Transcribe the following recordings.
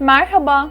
Merhaba.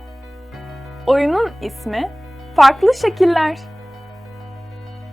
Oyunun ismi Farklı Şekiller.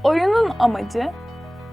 Oyunun amacı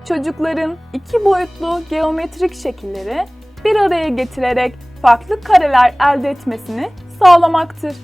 çocukların iki boyutlu geometrik şekilleri bir araya getirerek farklı kareler elde etmesini sağlamaktır.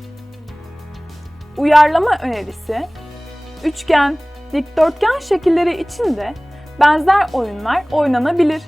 Uyarlama önerisi üçgen, dikdörtgen şekilleri için de benzer oyunlar oynanabilir.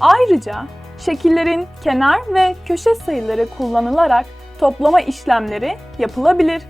Ayrıca şekillerin kenar ve köşe sayıları kullanılarak toplama işlemleri yapılabilir.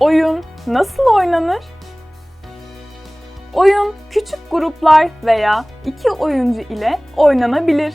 Oyun nasıl oynanır? Oyun küçük gruplar veya iki oyuncu ile oynanabilir.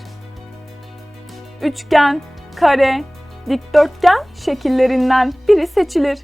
Üçgen, kare, dikdörtgen şekillerinden biri seçilir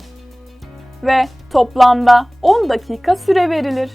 ve toplamda 10 dakika süre verilir.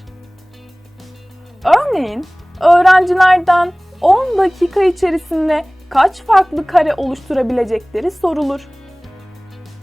Örneğin öğrencilerden 10 dakika içerisinde kaç farklı kare oluşturabilecekleri sorulur.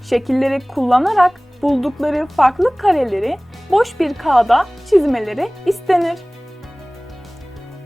Şekilleri kullanarak buldukları farklı kareleri boş bir kağıda çizmeleri istenir.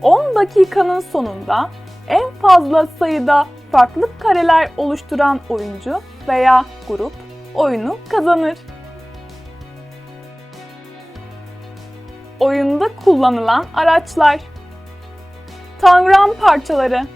10 dakikanın sonunda en fazla sayıda farklı kareler oluşturan oyuncu veya grup oyunu kazanır. Oyunda kullanılan araçlar Tangram parçaları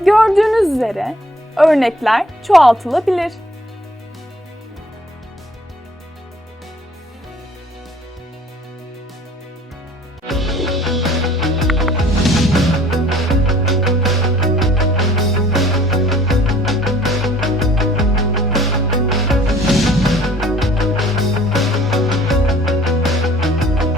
Gördüğünüz üzere örnekler çoğaltılabilir.